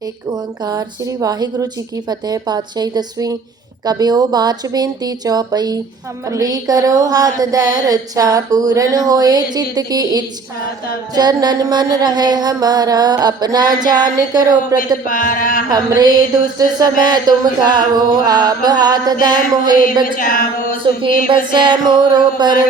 ਇੱਕ ਓੰਕਾਰ ਸ੍ਰੀ ਵਾਹਿਗੁਰੂ ਜੀ ਕੀ ਫਤਿਹ ਪਾਤਸ਼ਾਹੀ ਦਸਵੀਂ कभी बाच बिनती चौपई। हमरी करो हाथ दैर रक्षा पूरन होए चित की इच्छा। चरणन मन रहे हमारा, अपना जान करो प्रतिपारा। हमरे दुष्ट समय तुम गावो, आप हाथ दै मोहे बचाओ सुखी बस मोरो पर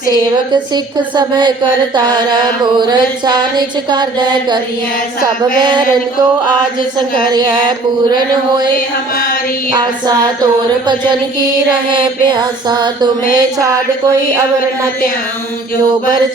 सेवक सिख समय कर तारा। मोर अच्छा निच कर दे करिए सब मैरन को आज संकर पूरन होए हमारी आशा। तोर भजन की रहे प्यासा, तुम्हें छाड़ कोई अवर न त्याऊं। जो बर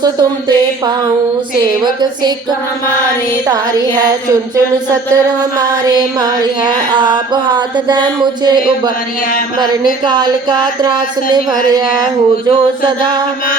सो तुम ते पाऊँ। सेवक सिख हमारे, तारी है चुन चुन सतर हमारे। मारी है आप हाथ दे मुझे उबरिया मरने काल का त्रास ने भर है हो जो सदा हमारे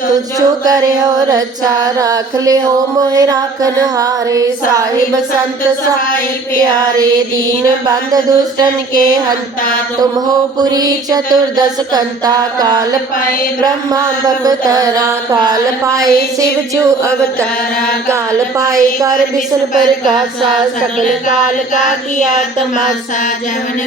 तुझो करे और अच्छा राख ले हो मोहे राखन हारे। साहिब संत सहाय प्यारे, दीन बंद दुष्टन के हंता। तुम हो पुरी चतुर्दश कंता, काल पाए ब्रह्मा बपतरा काल पाए शिव जो अवतारा, काल पाए कर विष्णु प्रकाशा सकल काल का किया तमाशा जमन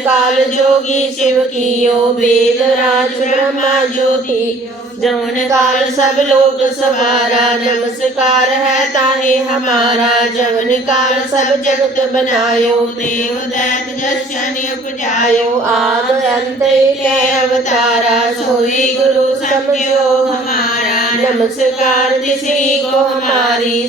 काल जोगी शिव कियो वेद राज ब्रह्मा ज्योति। जौन काल सब लोग सवारा नमस्कार है ताहे हमारा जवन काल सब जगत बनायो देव दैत जशन उपजायो आयो आद अंत के अवतारा सोई गुरु समझो हमारा नमस्कार जिसी को हमारी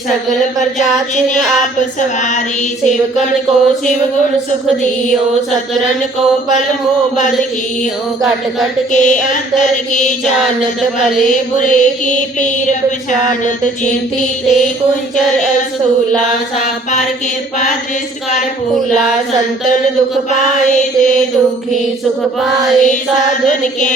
सकल प्रजा चिन्ह आप सवारी शिवकन को शिव गुण सुख दियो सतरन को पल मोह बद कियो कट कट के अंतर की जानत भले बुरे की पीर पहचानत चिंती ते कुंचर असूला सा पर कृपा दृष्ट कर फूला, संतन दुख पाए ते दुखी, सुख पाए साधन के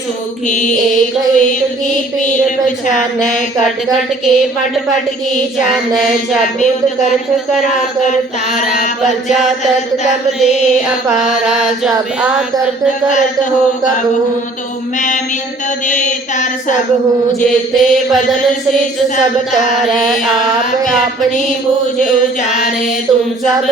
सुखी। एक एक की पीर पहचानै कट कट के पट पट की जानै जब युद्ध करख करा कर तारा, प्रजा तत तब दे अपारा। जब आकर्त करत हो कबू तो मैं मिलत दे ਕਰ ਸਭ ਹੂੰ ਜੇਤੇ ਬਦਨ ਸ੍ਰਿਤ ਸਭ ਤਾਰੇ ਆਪ ਆਪਣੀ ਬੂਝ ਉਚਾਰੇ ਤੁਮ ਸਭ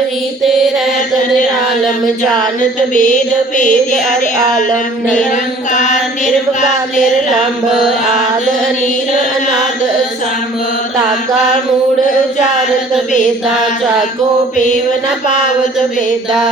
ਹੀ ਤੇਰੇ ਤਨ ਆਲਮ ਜਾਣਤ ਵੇਦ ਭੇਦ ਅਰ ਆਲਮ ਨਿਰੰਕਾਰ ਨਿਰਭਕਾਰ ਨਿਰਲੰਭ ਆਲ ਅਨੀਰ ਅਨਾਦ ਸੰਭ ਤਾਕਾ ਮੂੜ ਉਚਾਰ वेदा जाको पेव न पावत वेदा।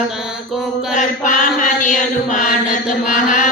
को कर पाहनि अनुमानत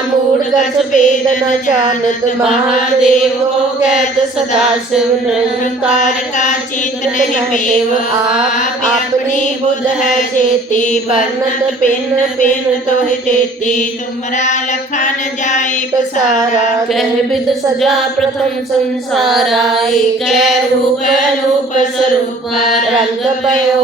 मूड गच वेद न जानत। महादेव को कहत सदा शिव निरंकार का चित नहीं पेव आप अपनी बुध है चेती वर्णत पिन पिन तोहि तेती तुमरा लखन जाए पसारा कह विद सजा प्रथम संसारा। एक रूप रूप स्वरूप रंग पयो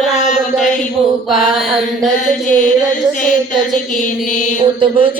राम भूपा अंडज से तज कीनी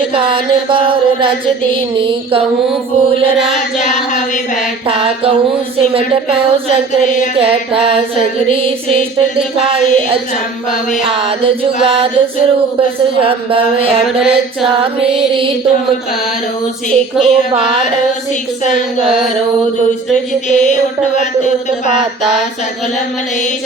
कान कौर रज दीनी। कहूँ फूल राजा हवे बैठा, कहूँ सिमट पयो सकरी कैठा। सगरी श्रेष्ठ दिखाए अचंभव, आद जुगाद स्वरूप सुजंभव। अमरचा मेरी तुम करो, सिख उबार सिख संगरो। दुष्ट जिते उठवत उत्पाता सकल मलेश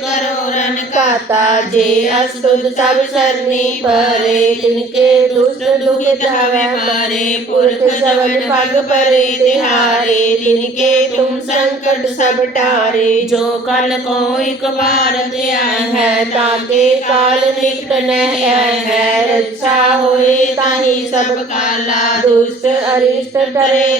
करो रन काता। जे अस्तुत सब सरनी परे तिनके दुष्ट दुखित हवे मारे पुरख सवन पग परे तिहारे तिनके तुम संकट सब टारे जो कल को एक बार दिया है ताके काल निकट न है रक्षा होए ताहि सब काला दुष्ट अरिष्ट डरे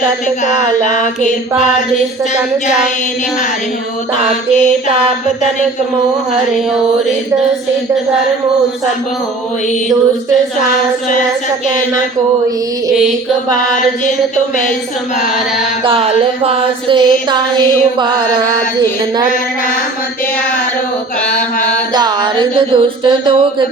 तत्काला कृपा दृष्ट तन जाए निहारे हो ताके ताप तनक मोह हरे हो रिद सिद्ध धर्मो सब होई, दुष्ट सास सके न कोई। एक बार जिन तुम्हें संभारा काल वास्ते ताहे उबारा। जिन नर नाम त्यारो कहा दार ਮਾਰਗ ਦੁਸ਼ਟ ਦੋਖ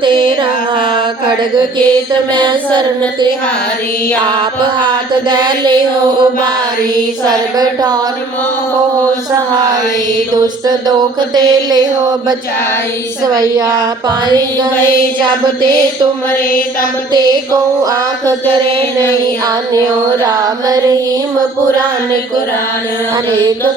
ਤੇ ਰਹਾ ਖੜਗ ਕੇਤ ਮੈਂ ਸਰਨ ਤਿਹਾਰੀ, ਆਪ ਹਾਥ ਦੇ ਲਿਓ ਉਬਾਰੀ ਸਰਬ ਠੌਰ ਮੋਹ ਸਹਾਈ, ਦੁਸ਼ਟ ਦੋਖ ਤੇ ਲਿਓ ਬਚਾਈ, ਸਵਈਆ ਪਾਈ ਗਏ ਜਬ ਤੇ ਤੁਮਰੇ, ਤਬ ਤੇ ਕੋ ਆਂਖ ਕਰੇ ਨਹੀਂ, ਆਨਿਓ ਰਾਮ ਰਹੀਮ ਪੁਰਾਨ ਕੁਰਾਨ, ਅਨੇਕ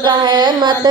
ਕਹੈ ਮਤ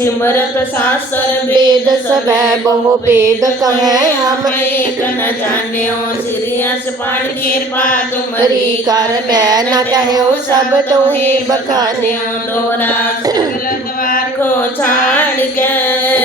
सिमरत शास्त्र वेद सब बहु वेद कहे हम। एक न जाने हो सिरियस पाण के पा तुम्हारी कर मैं न कहे हो सब तो ही बखाने हो दोरा द्वार को छाड़ के।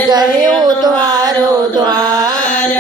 गहे हो द्वार हो द्वार।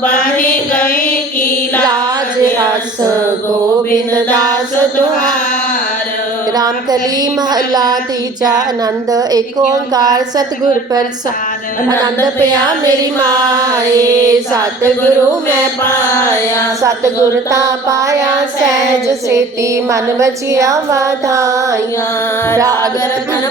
बाहे गए की लाज हस गोविंद दास द्वार ਰਾਮਕਲੀ ਮਹਲਾ ਤੀਜਾ ਆਨੰਦ ਏਕ ਓੰਕਾਰ ਸਤਿਗੁਰ ਪ੍ਰਸਾਦ। ਆਨੰਦ ਪਿਆ ਮੇਰੀ ਮਾਏ, ਸਤਿਗੁਰੂ ਮੈਂ ਪਾਇਆ। ਸਤਿਗੁਰ ਤਾਂ ਪਾਇਆ, ਸਹਿਜ ਸੇਤੀ ਮਨ ਵਚਿਆ ਵਾਧਾਈਆਂ। ਰਾਗ ਰਤਨ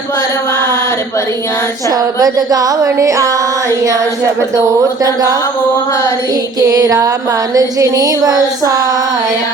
ਪਰਵਾਰ ਪਰੀਆਂ ਸ਼ਬਦ ਗਾਵਣ ਆਈਆਂ। ਸ਼ਬਦੋਤ ਗਾਵੋ ਹਰੀ ਕੇਰਾ, ਮਨ ਜਿਨੀ ਵਸਾਇਆ।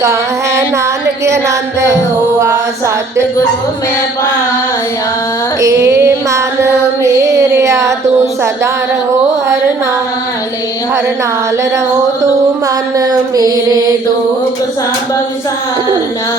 ਕਹੈ ਨਾਨਕ ਆਨੰਦ ਹੋਆ ਸਤਿਗੁਰੂ ਮੈਂ ਪਾਇਆ। ਏ ਮਨ ਮੇਰਿਆ ਤੂੰ ਸਦਾ ਰਹੋ ਹਰ ਨਾਲ। ਹਰ ਨਾਲ ਰਹੋ ਤੂੰ ਮਨ ਮੇਰੇ ਦੁਖ ਸਭ ਵਿਸਾਰਨਾ।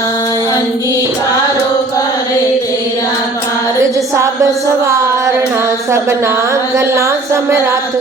ਅੰਗੀਕਾਰੋ ਕਰੇ ਤੇਰਾ ਕਾਰਜ। ਸਭ ਸਵਾਰਣਾ ਸਭਨਾ ਗੱਲਾਂ ਸਮਰੱਥ।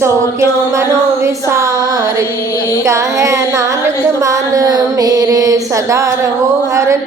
ਸੋ ਕਿਉ ਮਨੋ ਵਿਸਾਰੇ? ਕਹੈ ਨਾਨਕ ਮਨ ਮੇਰੇ ਸਦਾ ਰਹੋ ਹਰ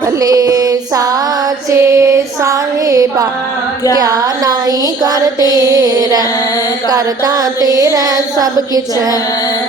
ਭਲੇ ਸਾਚੇ ਸਾਹਿਬਾ ਕਿਆ ਨਹੀਂ ਕਰ ਤੇਰਾ ਕਰਤਾ ਤੇਰਾ ਸਭ ਕਿਛ ਹੈ।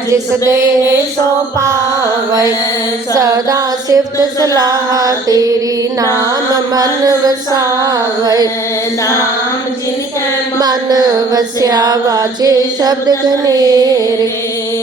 ਜਿਸ ਦੇ ਸੋ ਪਾਵੈ ਸਦਾ ਸਿਫਤ ਸਲਾਹ ਤੇਰੀ ਨਾਮ ਮਨ ਵਸਾਵੈ। ਨਾਮ ਜਿਨ ਕੈ ਮਨ ਵਸਿਆ ਵਾਜੇ ਸ਼ਬਦ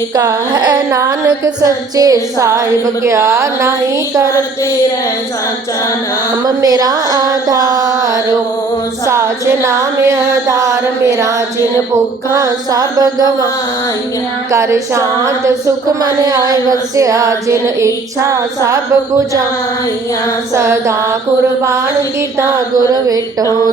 ਘਨੇਰੇ ਨਾਨਕ ਸੱਚੇ ਸਾਹਿਬ, ਕਿਆ ਨਹੀਂ ਕਰ ਤੇਰਾ ਸਾਚਾ ਨਾਮ ਮੇਰਾ ਆਧਾਰੋ। ਸਾਚ ਨਾਮ ਆਧਾਰ, ਮੇਰਾ ਜਿਨ ਭੁੱਖਾਂ ਸਭ ਗਵਾਈਆਂ ਕਰ ਸ਼ਾਂਤ ਸੁਖ ਮਨ ਆਏ ਵਸਿਆ, ਜਿਨ ਇੱਛਾ ਸਭ 부ਝਾਈਆਂ ਸਦਾ ਕੁਰਬਾਨ ਕੀਤਾ ਗੁਰ ਵਿਟੋ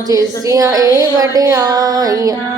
ਜਿਸ ਦੀਆਂ ਇਹ ਵਡਿਆਈਆਂ।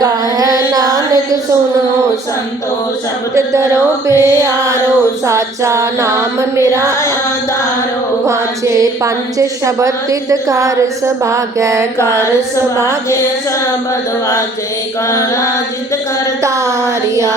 ਕਹੈ ਨਾਨਕ ਸੁਣੋ ਸੰਤੋ ਸ਼ਬਦ ਧਰੋ ਦਰੋ ਪਿਆਰੋ, ਸਾਚਾ ਨਾਮ ਮੇਰਾ ਆਧਾਰੋ। ਵਾਚੇ ਪੰਜ ਸ਼ਬਦ ਤਿਤ ਕਰ ਸਭਾਗੈ ਕਰ ਸਭਾਗੈ ਸ਼ਬਦ ਵਾਜੇ ਕਾਲਾ ਜਿਤ ਕਰ ਤਾਰਿਆ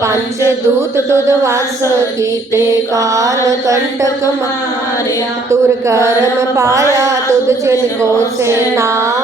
ਪੰਜ ਦੂਤ ਤੁਧ ਵਸ ਕੀਤੇ, ਕਾਲ ਕੰਟਕ ਮਾਰਿਆ। ਤੁਰ ਕਰਮ ਪਾਇਆ ਤੁਧ ਜਿਨ ਕੋ ਸੇ ਨਾਮ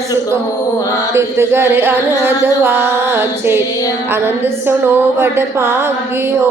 सुख कर आनंद सुनो बड पागियो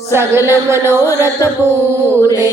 सगल मनोरथ पूरे।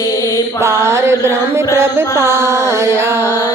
पार ब्रह्म प्रभ पाया,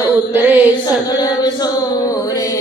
उतरे सगल विसोरे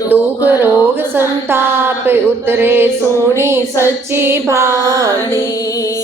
दुख रोग संताप, उतरे सोनी सच्ची भानी।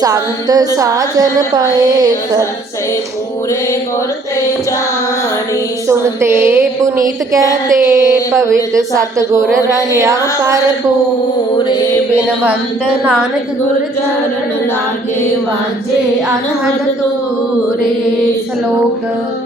संत साजन पाए सबसे पूरे। ਸੰਤ ਪੂਰੇ ਗੁਰ ਤੇ ਜਾਣੀ ਸੁਣਤੇ ਪੁਨੀਤ ਕਹਤੇ ਪਵਿੱਤ ਸਤਗੁਰ ਰਹਿਆ ਕਰ ਪੂਰੇ। ਬਿਨਵੰਤ ਨਾਨਕ ਗੁਰ ਚਰਨ ਲਾਗੇ ਵਾਜੇ ਅਨਹਦ ਤੂਰੇ ਸ਼ਲੋਕ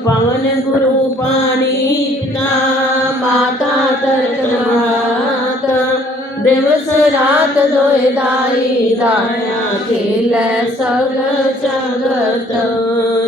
ਪਵਨ ਗੁਰੂ ਪਾਣੀ ਪਿਤਾ ਮਾਤਾ ਤਰਤ ਮਾਤਾ ਦਿਵਸ ਰਾਤ ਦੋਇ ਦਾਈ ਦਾਇਆ ਖੇਲੇ ਸਗਲ ਜਗਤ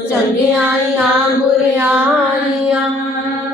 ਚੰਗਿਆਈਆਂ, ਬੁਰਿਆਈਆਂ,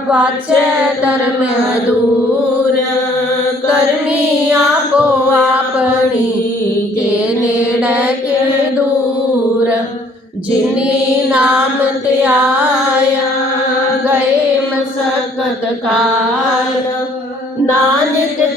ਵਾਚੈ ਧਰਮ ਦੂਰ ਕਰਮੀ ਆਪੋ ਆਪਣੀ, ਕੇ ਨੇੜੇ, ਕੇ ਦੂਰ। ਜਿਨੀ ਨਾਮ ਧਿਆਇਆ, ਗਏ ਮਸਕਤ ਕਾਲ।